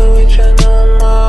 could reach, I know my